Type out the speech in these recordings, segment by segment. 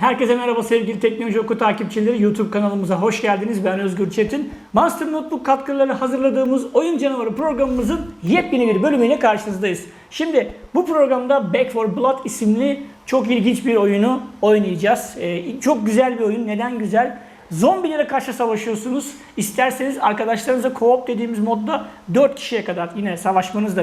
Herkese merhaba sevgili Teknoloji Oku takipçileri. YouTube kanalımıza hoş geldiniz. Ben Özgür Çetin. Monster Notebook katkıları hazırladığımız Oyun Canavarı programımızın yepyeni bir bölümüyle karşınızdayız. Şimdi bu programda Back 4 Blood isimli çok ilginç bir oyunu oynayacağız. Ee, çok güzel bir oyun. Neden güzel? Zombilere karşı savaşıyorsunuz. İsterseniz arkadaşlarınıza co-op dediğimiz modda 4 kişiye kadar yine savaşmanız da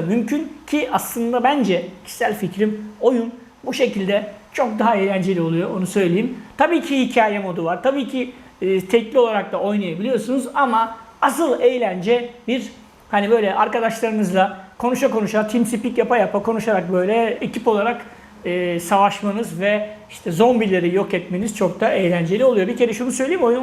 mümkün. Ki aslında bence kişisel fikrim oyun bu şekilde çok daha eğlenceli oluyor onu söyleyeyim. Tabii ki hikaye modu var. Tabii ki e, tekli olarak da oynayabiliyorsunuz ama asıl eğlence bir hani böyle arkadaşlarınızla konuşa konuşa TeamSpeak yapa yapa konuşarak böyle ekip olarak e, savaşmanız ve işte zombileri yok etmeniz çok da eğlenceli oluyor. Bir kere şunu söyleyeyim oyun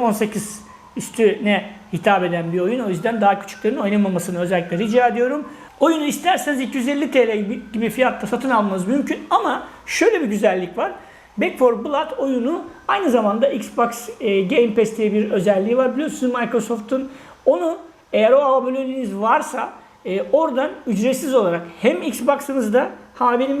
18 üstüne hitap eden bir oyun. O yüzden daha küçüklerin oynamamasını özellikle rica ediyorum. Oyunu isterseniz 250 TL gibi- fiyatta satın almanız mümkün ama şöyle bir güzellik var. Back 4 Blood oyunu aynı zamanda Xbox e, Game Pass diye bir özelliği var. Biliyorsunuz Microsoft'un onu eğer o aboneliğiniz varsa e, oradan ücretsiz olarak hem Xbox'ınızda ha benim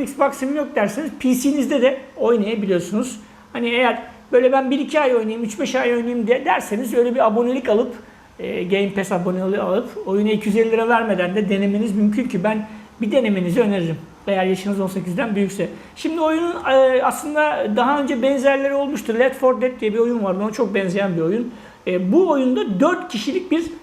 Xbox'ım yok derseniz PC'nizde de oynayabiliyorsunuz. Hani eğer böyle ben 1-2 ay oynayayım, 3-5 ay oynayayım diye derseniz öyle bir abonelik alıp e, Game Pass aboneliği alıp oyuna 250 lira vermeden de denemeniz mümkün ki ben bir denemenizi öneririm. Eğer yaşınız 18'den büyükse. Şimdi oyunun e, aslında daha önce benzerleri olmuştur. Left 4 Dead diye bir oyun vardı. Ona çok benzeyen bir oyun. E, bu oyunda 4 kişilik bir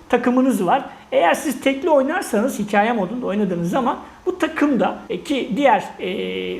takımınız var. Eğer siz tekli oynarsanız hikaye modunda oynadığınız zaman bu takımda ki diğer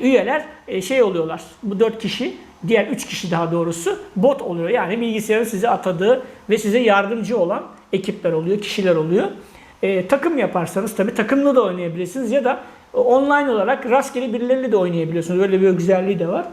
üyeler şey oluyorlar. Bu 4 kişi diğer 3 kişi daha doğrusu bot oluyor. Yani bilgisayarın size atadığı ve size yardımcı olan ekipler oluyor, kişiler oluyor. E, takım yaparsanız tabii takımlı da oynayabilirsiniz ya da online olarak rastgele birileriyle de oynayabiliyorsunuz. Öyle bir güzelliği de var.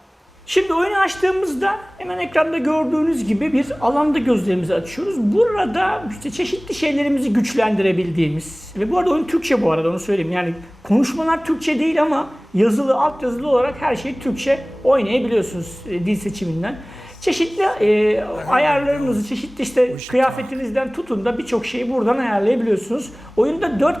Şimdi oyunu açtığımızda hemen ekranda gördüğünüz gibi bir alanda gözlerimizi açıyoruz. Burada işte çeşitli şeylerimizi güçlendirebildiğimiz ve bu arada oyun Türkçe bu arada onu söyleyeyim. Yani konuşmalar Türkçe değil ama yazılı, alt yazılı olarak her şeyi Türkçe oynayabiliyorsunuz e, dil seçiminden. Çeşitli e, ayarlarınızı, çeşitli işte kıyafetinizden tutun da birçok şeyi buradan ayarlayabiliyorsunuz. Oyunda 4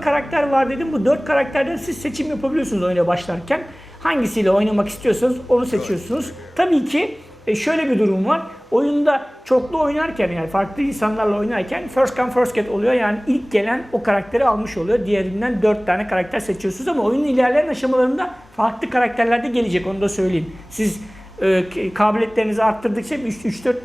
karakter var dedim. Bu 4 karakterden siz seçim yapabiliyorsunuz oyuna başlarken. Hangisiyle oynamak istiyorsanız onu seçiyorsunuz. Tabii ki e, şöyle bir durum var. Oyunda çoklu oynarken yani farklı insanlarla oynarken first come first get oluyor. Yani ilk gelen o karakteri almış oluyor. Diğerinden 4 tane karakter seçiyorsunuz ama oyunun ilerleyen aşamalarında farklı karakterler de gelecek onu da söyleyeyim. Siz e, kabiliyetlerinizi arttırdıkça 3-4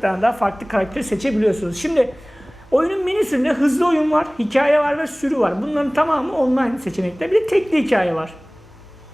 tane daha farklı karakteri seçebiliyorsunuz. Şimdi oyunun menüsünde hızlı oyun var, hikaye var ve sürü var. Bunların tamamı online seçenekler. Bir de tekli hikaye var.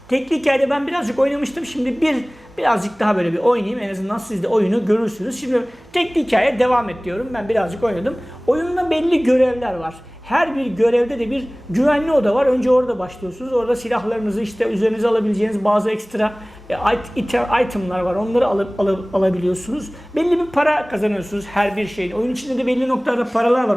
Tekli hikayede ben birazcık oynamıştım. Şimdi bir birazcık daha böyle bir oynayayım. En azından siz de oyunu görürsünüz. Şimdi tekli hikaye devam et diyorum. Ben birazcık oynadım. Oyunda belli görevler var. Her bir görevde de bir güvenli oda var. Önce orada başlıyorsunuz. Orada silahlarınızı işte üzerinize alabileceğiniz bazı ekstra e, it- it- itemlar var. Onları alıp, alıp alabiliyorsunuz. Belli bir para kazanıyorsunuz her bir şeyin. Oyun içinde de belli noktalarda paralar var.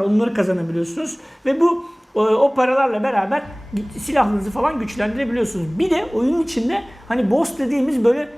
Onları kazanabiliyorsunuz. Ve bu o, o paralarla beraber silahlarınızı falan güçlendirebiliyorsunuz. Bir de oyunun içinde hani boss dediğimiz böyle e, e,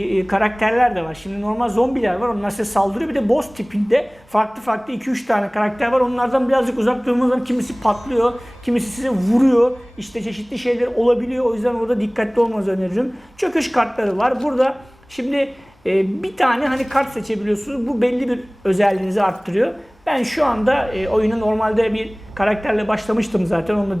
karakterler de var. Şimdi normal zombiler var. Onlar size saldırıyor. Bir de boss tipinde farklı farklı 2-3 tane karakter var. Onlardan birazcık uzak durmanız lazım. Kimisi patlıyor, kimisi size vuruyor. İşte çeşitli şeyler olabiliyor. O yüzden orada dikkatli olmanızı öneririm. Çöküş kartları var. Burada şimdi e, bir tane hani kart seçebiliyorsunuz. Bu belli bir özelliğinizi arttırıyor. Ben şu anda e, oyuna normalde bir karakterle başlamıştım zaten. Onunla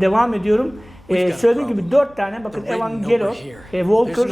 devam ediyorum. E, söylediğim gibi 4 tane bakın Evangelo, e, Walker,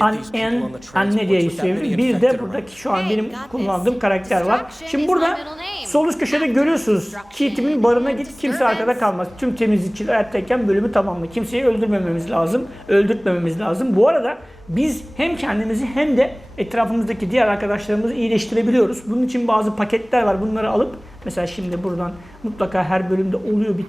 An En, Anne diye isimli. Bir de buradaki şu an benim kullandığım karakter var. Şimdi burada sol üst köşede görüyorsunuz. Kit'imin barına git kimse arkada kalmaz. Tüm temizlikçiler hayattayken bölümü tamamla. Kimseyi öldürmememiz lazım. Öldürtmememiz lazım. Bu arada biz hem kendimizi hem de etrafımızdaki diğer arkadaşlarımızı iyileştirebiliyoruz. Bunun için bazı paketler var. Bunları alıp mesela şimdi buradan mutlaka her bölümde oluyor bir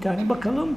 tane. Bakalım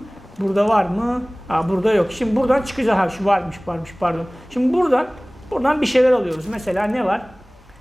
burada var mı? Aa, burada yok. Şimdi buradan çıkacak. Ha şu varmış varmış pardon. Şimdi buradan buradan bir şeyler alıyoruz. Mesela ne var?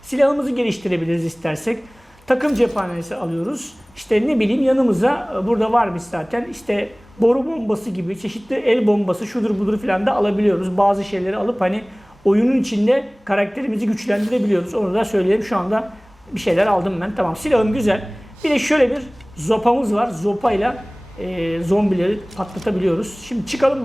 Silahımızı geliştirebiliriz istersek. Takım cephanesi alıyoruz. İşte ne bileyim yanımıza e, burada varmış zaten. İşte boru bombası gibi çeşitli el bombası şudur budur filan da alabiliyoruz. Bazı şeyleri alıp hani oyunun içinde karakterimizi güçlendirebiliyoruz. Onu da söyleyeyim. Şu anda bir şeyler aldım ben. Tamam silahım güzel. Bir de şöyle bir zopamız var. Zopayla e, zombileri patlatabiliyoruz. Şimdi çıkalım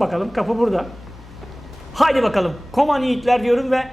bakalım. Kapı burada. Haydi bakalım. Koman yiğitler diyorum ve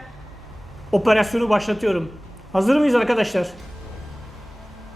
operasyonu başlatıyorum. Hazır mıyız arkadaşlar?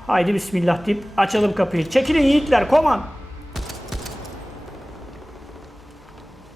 Haydi bismillah deyip açalım kapıyı. Çekilin yiğitler koman.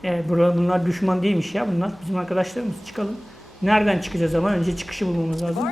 Evet bunlar düşman değilmiş ya bunlar. Bizim arkadaşlarımız çıkalım. Nereden çıkacağız ama önce çıkışı bulmamız lazım.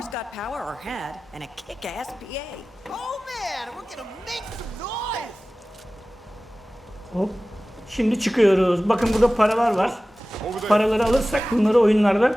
Hop. Şimdi çıkıyoruz. Bakın burada paralar var. Paraları alırsak bunları oyunlarda.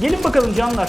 Gelin bakalım canlar.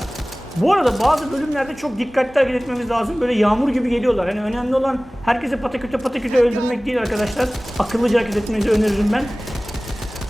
Bu arada bazı bölümlerde çok dikkatli hareket etmemiz lazım. Böyle yağmur gibi geliyorlar. Yani önemli olan herkese pataküte pataküte öldürmek değil arkadaşlar. Akıllıca hareket etmenizi öneririm ben.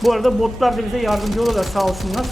Bu arada botlar da bize yardımcı oluyorlar sağ olsunlar.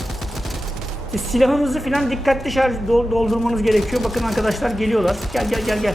İşte silahınızı falan dikkatli şarj dol- doldurmanız gerekiyor. Bakın arkadaşlar geliyorlar. Gel gel gel gel.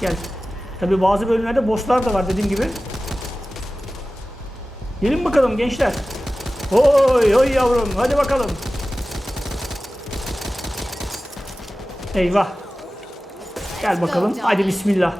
Gel. Tabi bazı bölümlerde bosslar da var dediğim gibi. Gelin bakalım gençler. Oy oy yavrum hadi bakalım. Eyvah. Gel bakalım. Hadi bismillah.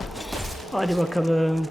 Hadi bakalım.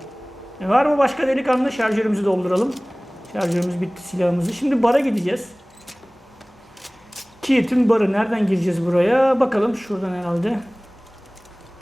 E var mı başka delikanlı? Şarjörümüzü dolduralım. Şarjörümüz bitti silahımızı. Şimdi bara gideceğiz. Kiet'in barı. Nereden gireceğiz buraya? Bakalım şuradan herhalde.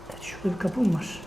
Evet, şurada bir kapı mı var?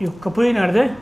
Yok kapıyı nerede?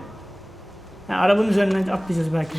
Ha, arabanın üzerinden atlayacağız belki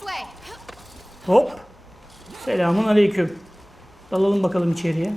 way. Hop. Selamun aleyküm. Dalalım bakalım içeriye.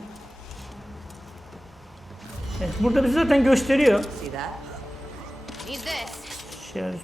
Evet, burada bizi zaten gösteriyor.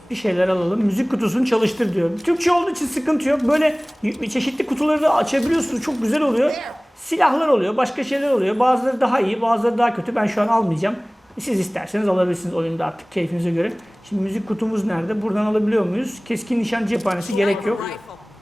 Bir şeyler alalım. Müzik kutusunu çalıştır diyor. Türkçe olduğu için sıkıntı yok. Böyle çeşitli kutuları da açabiliyorsunuz. Çok güzel oluyor. Silahlar oluyor, başka şeyler oluyor. Bazıları daha iyi, bazıları daha kötü. Ben şu an almayacağım. Siz isterseniz alabilirsiniz oyunda artık keyfinize göre. Şimdi müzik kutumuz nerede? Buradan alabiliyor muyuz? Keskin nişan cephanesi gerek yok.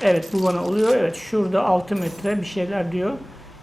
Evet bu bana oluyor. Evet şurada 6 metre bir şeyler diyor.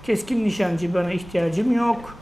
Keskin nişancı bana ihtiyacım yok.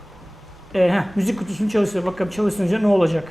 Ee, heh, müzik kutusunu çalıştır. Bakalım çalışınca ne olacak?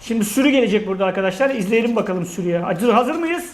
Şimdi sürü gelecek burada arkadaşlar. İzleyelim bakalım sürüye. Hazır, hazır mıyız?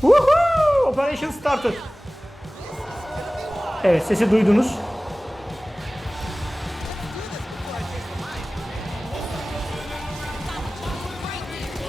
Woohoo! Operation started. Evet sesi duydunuz.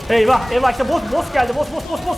Eyvah eyvah işte boss boss geldi boss boss boss boss.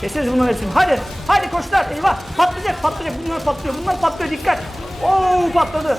Keseriz bunların hepsini. Hadi hadi koçlar eyvah patlayacak patlayacak bunlar patlıyor bunlar patlıyor dikkat. Oo patladı.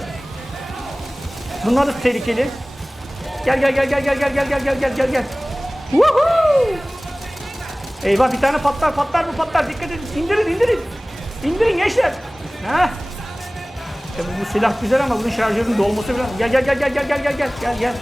Bunlar da tehlikeli. Gel gel gel gel gel gel gel gel gel gel gel gel. Woohoo! Eyvah bir tane patlar patlar mı patlar dikkat edin indirin indirin. İndirin gençler. Heh. Ya bu, bu silah güzel ama bunun şarjörünün dolması falan. Gel gel gel gel gel gel gel gel gel gel.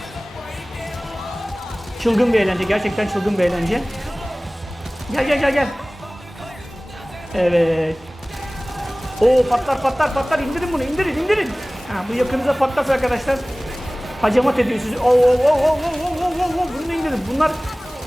Çılgın bir eğlence gerçekten çılgın bir eğlence. Gel gel gel gel. Evet. Oo patlar patlar patlar indirin bunu indirin indirin. Ha, bu yakınıza patlarsa arkadaşlar hacamat ediyor sizi. Oo oo oo oo oo oo oo bunu indirin. Bunlar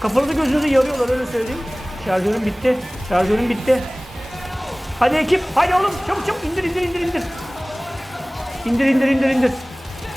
kafanızı gözünüzü yarıyorlar öyle söyleyeyim. Şarjörüm bitti. Şarjörüm bitti. Hadi ekip hadi oğlum çabuk çabuk indir indir indir indir. İndir indir indir indir.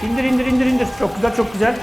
İndir indir indir indir. Çok güzel çok güzel.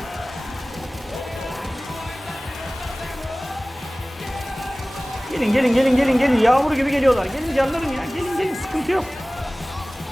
Gelin gelin gelin gelin gelin. Yağmur gibi geliyorlar. Gelin canlarım ya. Gelin gelin sıkıntı yok.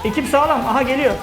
Ekip sağlam. Aha geliyor.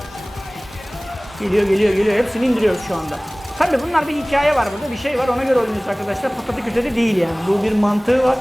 Geliyor geliyor geliyor. Hepsini indiriyoruz şu anda. Tabii bunlar bir hikaye var burada. Bir şey var. Ona göre oynuyoruz arkadaşlar. Patata küte de değil yani. Bu bir mantığı var.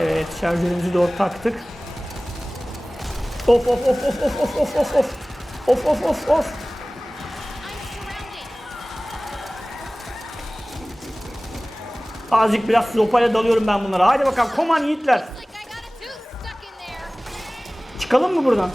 Evet şarjörümüzü doğru taktık. Of of of of of of of of of. Of of of of. Azıcık biraz sopayla dalıyorum ben bunlara. Hadi bakalım koman yiğitler. Çıkalım mı buradan?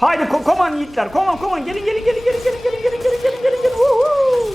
Haydi ko- koman yiğitler. Koman koman gelin gelin gelin gelin gelin gelin gelin gelin gelin gelin gelin. Woohoo!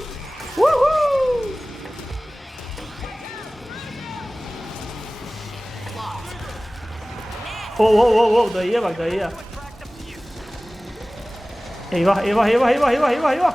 Woohoo! Oh oh oh oh dayıya bak dayıya. Eyvah eyvah eyvah eyvah eyvah eyvah eyvah.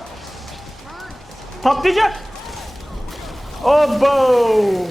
Patlayacak. Obo!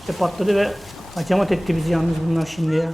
İşte patladı ve hacamat etti bizi yalnız bunlar şimdi ya.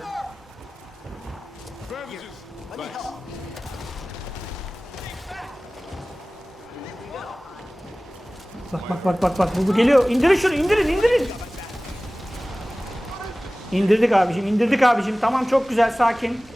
Bak bak bak bak bak bu, bu geliyor. İndirin şunu indirin indirin. İndirdik abicim indirdik abicim. Tamam çok güzel sakin.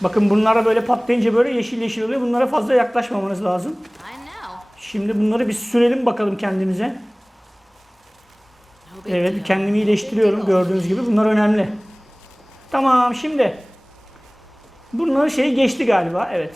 Bakın bunlara böyle patlayınca böyle yeşil yeşil oluyor. Bunlara fazla yaklaşmamanız lazım. Şimdi bunları bir sürelim bakalım kendimize. Evet kendimi iyileştiriyorum gördüğünüz gibi. Bunlar önemli. Tamam şimdi. Bunların şeyi geçti galiba. Evet.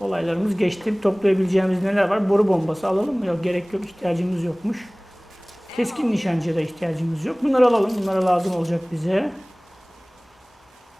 Olaylarımız geçti. Toplayabileceğimiz neler var? Boru bombası alalım mı? Yok gerek yok. ihtiyacımız yokmuş. Keskin nişancıya da ihtiyacımız yok. Bunları alalım. Bunlara lazım olacak bize.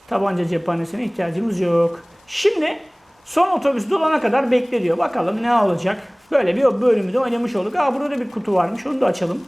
Tabanca cephanesine ihtiyacımız yok. Şimdi son otobüs dolana kadar bekle diyor. Bakalım ne olacak. Böyle bir bölümü de oynamış olduk. Aa burada bir kutu varmış. Onu da açalım.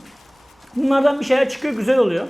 Bunlardan bir şeyler çıkıyor. Güzel oluyor.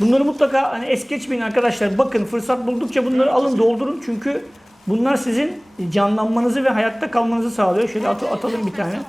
Bunları mutlaka hani es geçmeyin arkadaşlar. Bakın fırsat buldukça bunları alın doldurun. Çünkü bunlar sizin canlanmanızı ve hayatta kalmanızı sağlıyor. Şöyle at- atalım bir tane.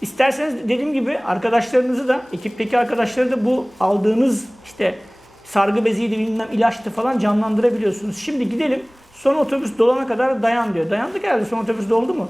İsterseniz dediğim gibi arkadaşlarınızı da ekipteki arkadaşları da bu aldığınız işte sargı beziydi bilmem ilaçtı falan canlandırabiliyorsunuz. Şimdi gidelim. Son otobüs dolana kadar dayan diyor. Dayandık herhalde son otobüs doldu mu?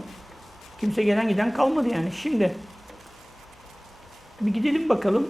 Kimse gelen giden kalmadı yani. Şimdi bir gidelim bakalım.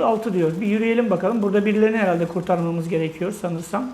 06 diyor. Bir yürüyelim bakalım. Burada birilerini herhalde kurtarmamız gerekiyor sanırsam.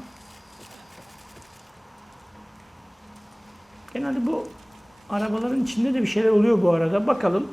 Genelde bu arabaların içinde de bir şeyler oluyor bu arada. Bakalım.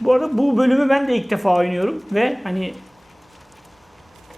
Bu arada bu bölümü ben de ilk defa oynuyorum ve hani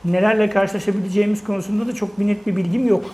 nelerle karşılaşabileceğimiz konusunda da çok bir net bir bilgim yok.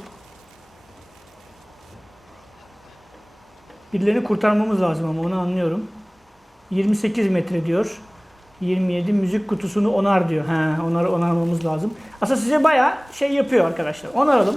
Birilerini kurtarmamız lazım ama onu anlıyorum. 28 metre diyor. 27 müzik kutusunu onar diyor. He, onar onarmamız lazım. Aslında size bayağı şey yapıyor arkadaşlar. Onaralım.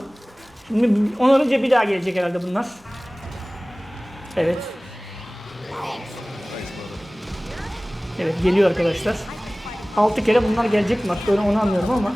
Şimdi onarınca bir daha gelecek herhalde bunlar. Evet. Evet geliyor arkadaşlar. 6 kere bunlar gelecek mi artık onu, anlıyorum ama.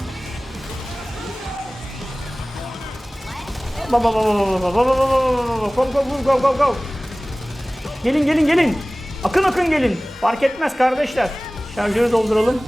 Baba baba baba baba baba baba go go go go go. Gelin gelin gelin. Akın akın gelin. Fark etmez kardeşler. Şarjörü dolduralım.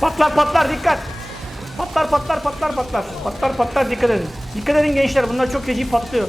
Patlar patlar dikkat. Patlar patlar patlar patlar. Patlar patlar dikkat edin. Dikkat edin gençler bunlar çok feci patlıyor.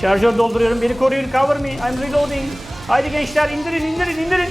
Şarjör dolduruyorum. Beni koruyun. Cover me. I'm reloading. Haydi gençler indirin indirin indirin.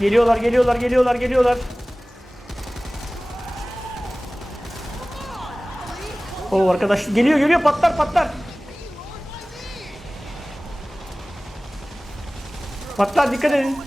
Geliyorlar geliyorlar geliyorlar geliyorlar. O arkadaş geliyor geliyor patlar patlar. Patlar dikkat edin.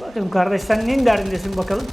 Bakalım kardeş sen neyin derdindesin bakalım.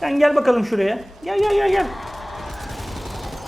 Sen gel bakalım şuraya. Gel gel gel gel.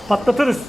Patlatırız.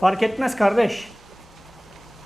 Fark etmez kardeş.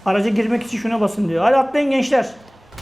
Araca girmek için şuna basın diyor. Hadi atlayın gençler.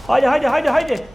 Hadi hadi hadi hadi.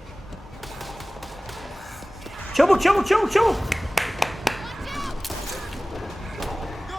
Çabuk çabuk çabuk çabuk.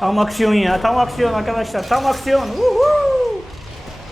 Tam aksiyon ya. Tam aksiyon arkadaşlar. Tam aksiyon. Woohoo!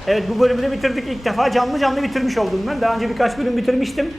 Evet bu bölümü de bitirdik ilk defa. Canlı canlı bitirmiş oldum ben. Daha önce birkaç bölüm bitirmiştim.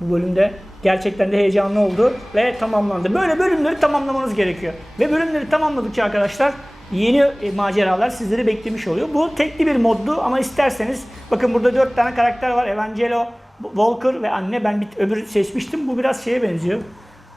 Bu bölümde gerçekten de heyecanlı oldu ve tamamlandı. Böyle bölümleri tamamlamanız gerekiyor. Ve bölümleri tamamladıkça arkadaşlar yeni e, maceralar sizleri beklemiş oluyor. Bu tekli bir moddu ama isterseniz bakın burada 4 tane karakter var. Evangelo, Walker ve anne. Ben bir öbürü seçmiştim. Bu biraz şeye benziyor.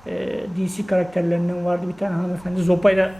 Ee, DC karakterlerinden vardı bir tane hanımefendi Zopa'yla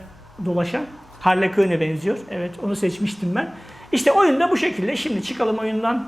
dolaşan. Harley Quinn'e benziyor. Evet onu seçmiştim ben. İşte oyun da bu şekilde. Şimdi çıkalım oyundan.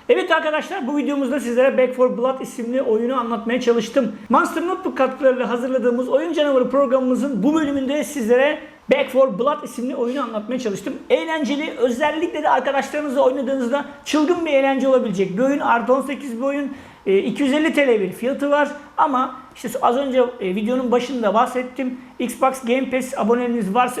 Evet arkadaşlar bu videomuzda sizlere Back 4 Blood isimli oyunu anlatmaya çalıştım. Monster Notebook katkılarıyla hazırladığımız Oyun Canavarı programımızın bu bölümünde sizlere Back 4 Blood isimli oyunu anlatmaya çalıştım. Eğlenceli, özellikle de arkadaşlarınızla oynadığınızda çılgın bir eğlence olabilecek bir oyun. Artı 18 bir oyun. E, 250 TL bir fiyatı var ama işte az önce e, videonun başında bahsettim. Xbox Game Pass aboneliğiniz varsa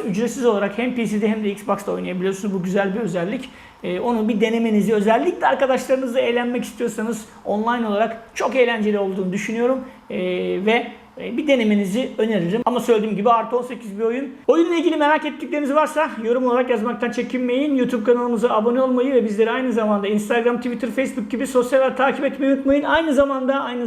ücretsiz olarak hem PC'de hem de Xbox'ta oynayabiliyorsunuz. Bu güzel bir özellik. E, onu bir denemenizi özellikle arkadaşlarınızla eğlenmek istiyorsanız online olarak çok eğlenceli olduğunu düşünüyorum. E, ve bir denemenizi öneririm. Ama söylediğim gibi artı 18 bir oyun. Oyunla ilgili merak ettikleriniz varsa yorum olarak yazmaktan çekinmeyin. YouTube kanalımıza abone olmayı ve bizleri aynı zamanda Instagram, Twitter, Facebook gibi sosyal takip etmeyi unutmayın. Aynı zamanda, aynı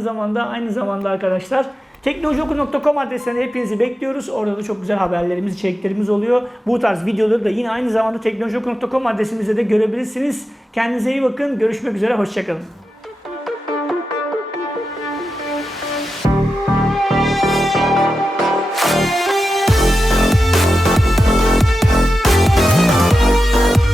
zamanda, aynı zamanda arkadaşlar Teknolojioku.com adresinden hepinizi bekliyoruz. Orada da çok güzel haberlerimiz, içeriklerimiz oluyor. Bu tarz videoları da yine aynı zamanda teknolojioku.com adresimizde de görebilirsiniz. Kendinize iyi bakın. Görüşmek üzere. Hoşçakalın.